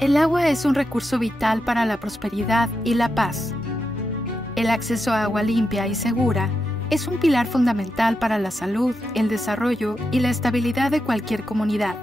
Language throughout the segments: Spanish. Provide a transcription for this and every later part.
El agua es un recurso vital para la prosperidad y la paz. El acceso a agua limpia y segura es un pilar fundamental para la salud, el desarrollo y la estabilidad de cualquier comunidad.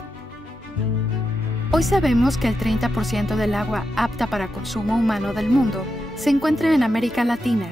Hoy sabemos que el 30% del agua apta para consumo humano del mundo se encuentra en América Latina.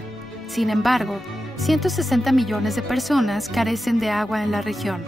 Sin embargo, 160 millones de personas carecen de agua en la región.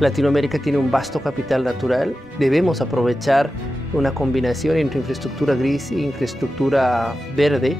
Latinoamérica tiene un vasto capital natural. Debemos aprovechar una combinación entre infraestructura gris e infraestructura verde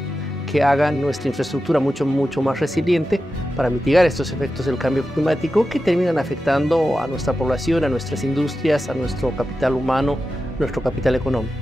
que haga nuestra infraestructura mucho, mucho más resiliente para mitigar estos efectos del cambio climático que terminan afectando a nuestra población, a nuestras industrias, a nuestro capital humano, nuestro capital económico.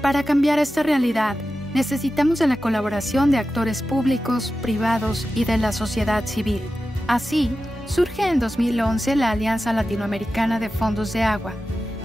Para cambiar esta realidad, necesitamos de la colaboración de actores públicos, privados y de la sociedad civil. Así, surge en 2011 la Alianza Latinoamericana de Fondos de Agua,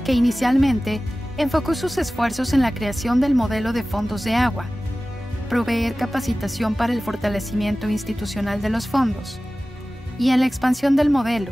que inicialmente enfocó sus esfuerzos en la creación del modelo de fondos de agua, proveer capacitación para el fortalecimiento institucional de los fondos y en la expansión del modelo,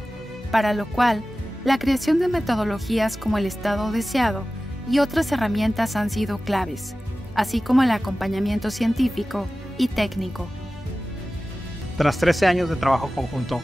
para lo cual la creación de metodologías como el estado deseado y otras herramientas han sido claves, así como el acompañamiento científico y técnico. Tras 13 años de trabajo conjunto,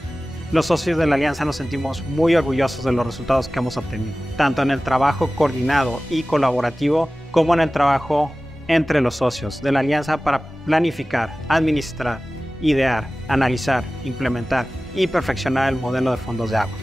los socios de la alianza nos sentimos muy orgullosos de los resultados que hemos obtenido, tanto en el trabajo coordinado y colaborativo como en el trabajo entre los socios de la alianza para planificar, administrar, idear, analizar, implementar y perfeccionar el modelo de fondos de agua.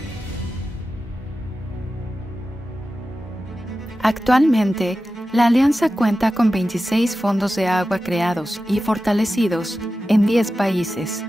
Actualmente, la alianza cuenta con 26 fondos de agua creados y fortalecidos en 10 países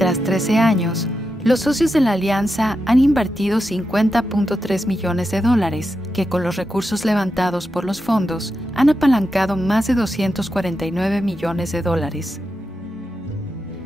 Tras 13 años, los socios de la alianza han invertido 50.3 millones de dólares, que con los recursos levantados por los fondos han apalancado más de 249 millones de dólares.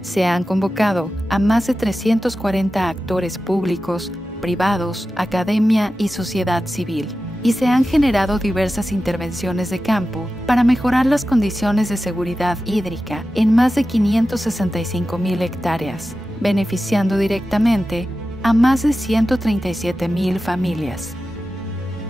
Se han convocado a más de 340 actores públicos, privados, academia y sociedad civil y se han generado diversas intervenciones de campo para mejorar las condiciones de seguridad hídrica en más de 565 mil hectáreas, beneficiando directamente a más de 137 mil familias.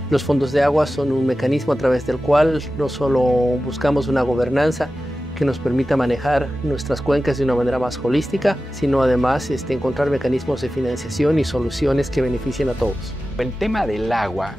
Los fondos de agua son un mecanismo a través del cual no solo buscamos una gobernanza que nos permita manejar nuestras cuencas de una manera más holística, sino además este, encontrar mecanismos de financiación y soluciones que beneficien a todos. El tema del agua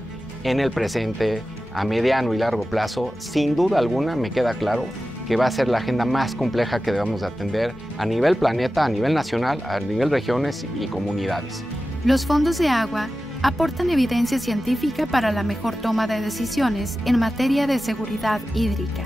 en el presente, a mediano y largo plazo, sin duda alguna me queda claro que va a ser la agenda más compleja que debemos de atender a nivel planeta, a nivel nacional, a nivel regiones y comunidades. Los fondos de agua aportan evidencia científica para la mejor toma de decisiones en materia de seguridad hídrica.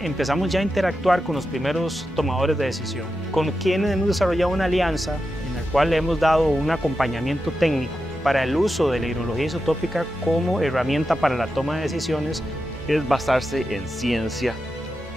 Empezamos ya a interactuar con los primeros tomadores de decisión, con quienes hemos desarrollado una alianza en la cual le hemos dado un acompañamiento técnico para el uso de la hidrología isotópica como herramienta para la toma de decisiones es basarse en ciencia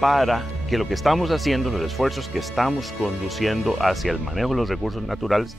para que lo que estamos haciendo, los esfuerzos que estamos conduciendo hacia el manejo de los recursos naturales,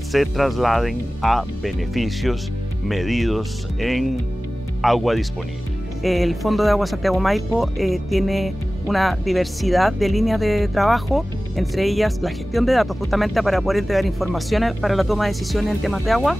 se trasladen a beneficios medidos en agua disponible. El Fondo de Agua Santiago Maipo eh, tiene una diversidad de líneas de trabajo, entre ellas la gestión de datos, justamente para poder entregar información para la toma de decisiones en temas de agua,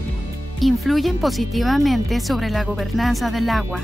influyen positivamente sobre la gobernanza del agua.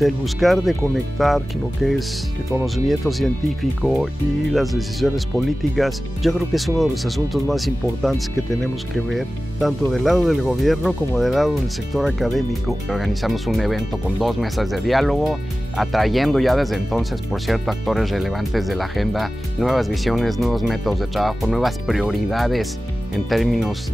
El buscar de conectar lo que es el conocimiento científico y las decisiones políticas, yo creo que es uno de los asuntos más importantes que tenemos que ver, tanto del lado del gobierno como del lado del sector académico. Organizamos un evento con dos mesas de diálogo, atrayendo ya desde entonces, por cierto, actores relevantes de la agenda, nuevas visiones, nuevos métodos de trabajo, nuevas prioridades en términos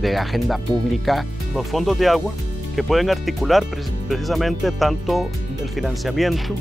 de agenda pública. Los fondos de agua que pueden articular precisamente tanto el financiamiento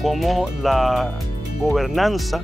como la gobernanza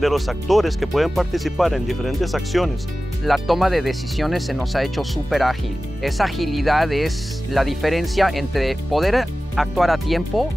de los actores que pueden participar en diferentes acciones. La toma de decisiones se nos ha hecho súper ágil. Esa agilidad es la diferencia entre poder actuar a tiempo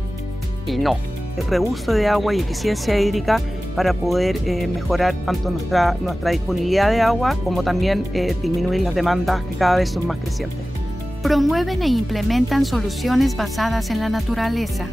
y no. El reuso de agua y eficiencia hídrica para poder eh, mejorar tanto nuestra, nuestra disponibilidad de agua como también eh, disminuir las demandas que cada vez son más crecientes. Promueven e implementan soluciones basadas en la naturaleza.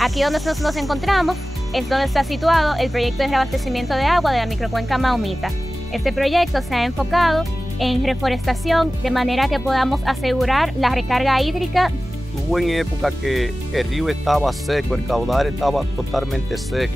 Aquí donde nosotros nos encontramos es donde está situado el proyecto de reabastecimiento de agua de la microcuenca Maumita. Este proyecto se ha enfocado en reforestación de manera que podamos asegurar la recarga hídrica. Hubo en época que el río estaba seco, el caudal estaba totalmente seco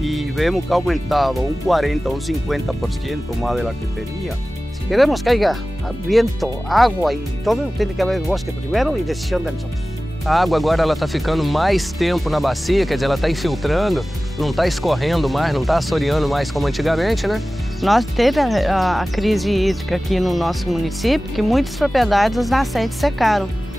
y vemos que ha aumentado un 40 o un 50% más de la que tenía. Si queremos que haya viento, agua y todo, tiene que haber bosque primero y decisión de nosotros. A água agora ela está ficando mais tempo na bacia, quer dizer, ela está infiltrando, não está escorrendo mais, não está assoreando mais como antigamente, né? Nós teve a, a, crise hídrica aqui no nosso município, que muitas propriedades as nascentes secaram,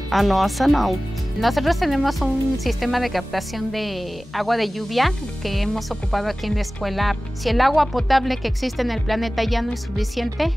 a nossa não. Nosotros tenemos un sistema de captación de agua de lluvia que hemos ocupado aquí en la escuela. Si el agua potable que existe el planeta ya no es suficiente,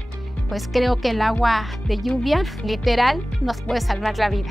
pues creo que el agua de lluvia, literal, nos puede salvar la vida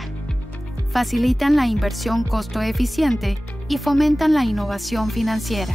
facilitan la inversión costo eficiente y fomentan la innovación financiera.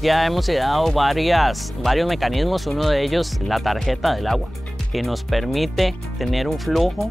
Ya hemos ideado varias, varios mecanismos, uno de ellos la tarjeta del agua, que nos permite tener un flujo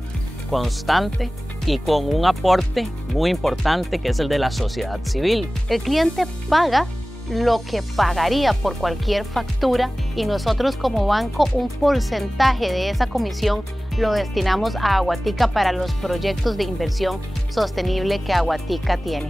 constante y con un aporte muy importante que es el de la sociedad civil. El cliente paga lo que pagaría por cualquier factura y nosotros como banco un porcentaje de esa comisión lo destinamos a Aguatica para los proyectos de inversión sostenible que Aguatica tiene.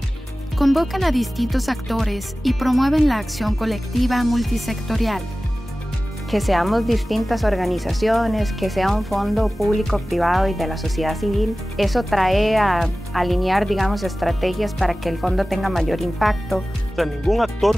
Convocan a distintos actores y promueven la acción colectiva multisectorial. Que seamos distintas organizaciones, que sea un fondo público, privado y de la sociedad civil, eso trae a alinear, digamos, estrategias para que el fondo tenga mayor impacto. O sea, ningún actor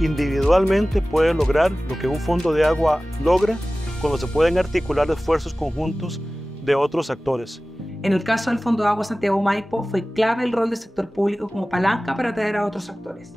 individualmente puede lograr lo que un fondo de agua logra cuando se pueden articular esfuerzos conjuntos de otros actores. En el caso del Fondo de Agua Santiago Maipo fue clave el rol del sector público como palanca para atraer a otros actores.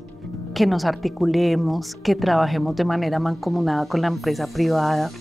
Que nos articulemos, que trabajemos de manera mancomunada con la empresa privada.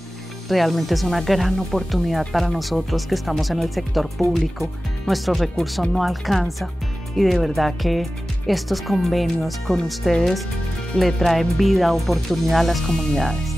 Realmente es una gran oportunidad para nosotros que estamos en el sector público. Nuestro recurso no alcanza y de verdad que estos convenios con ustedes le traen vida, oportunidad a las comunidades.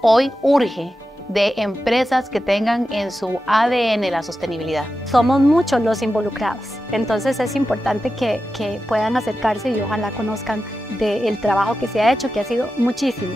Hoy urge de empresas que tengan en su ADN la sostenibilidad. Somos muchos los involucrados, entonces es importante que, que puedan acercarse y ojalá conozcan del trabajo que se ha hecho, que ha sido muchísimo.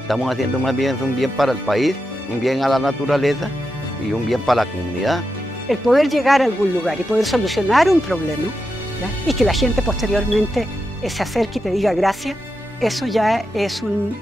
Estamos haciendo más bien un bien para el país, un bien a la naturaleza y un bien para la comunidad. El poder llegar a algún lugar y poder solucionar un problema y que la gente posteriormente se acerque y te diga gracias, eso ya es un,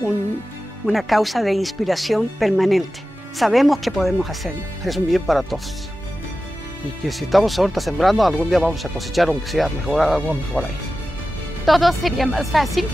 un una causa de inspiración permanente. Sabemos que podemos hacerlo. Es un bien para todos. Y que si estamos ahorita sembrando, algún día vamos a cosechar, aunque sea mejorar algo mejor ahí. Todo sería más fácil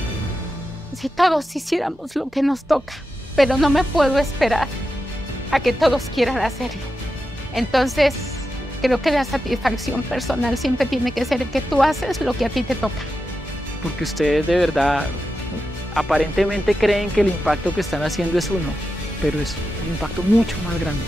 si todos hiciéramos lo que nos toca, pero no me puedo esperar a que todos quieran hacerlo. Entonces, creo que la satisfacción personal siempre tiene que ser que tú haces lo que a ti te toca. Porque ustedes de verdad aparentemente creen que el impacto que están haciendo es uno, pero es un impacto mucho más grande.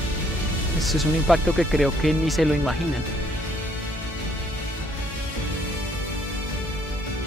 Eso es un impacto que creo que ni se lo imaginan.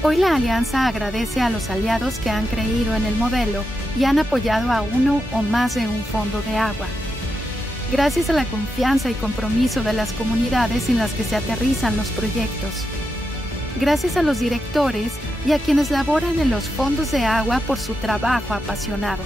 Hoy la Alianza agradece a los aliados que han creído en el modelo y han apoyado a uno o más de un fondo de agua. Gracias a la confianza y compromiso de las comunidades en las que se aterrizan los proyectos gracias a los directores y a quienes laboran en los fondos de agua por su trabajo apasionado.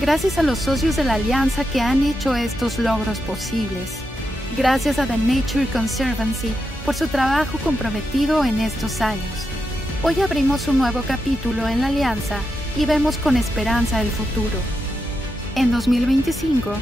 Gracias a los socios de la alianza que han hecho estos logros posibles. Gracias a The Nature Conservancy por su trabajo comprometido en estos años. Hoy abrimos un nuevo capítulo en la alianza y vemos con esperanza el futuro. En 2025,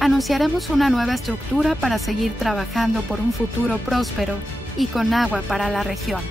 anunciaremos una nueva estructura para seguir trabajando por un futuro próspero y con agua para la región.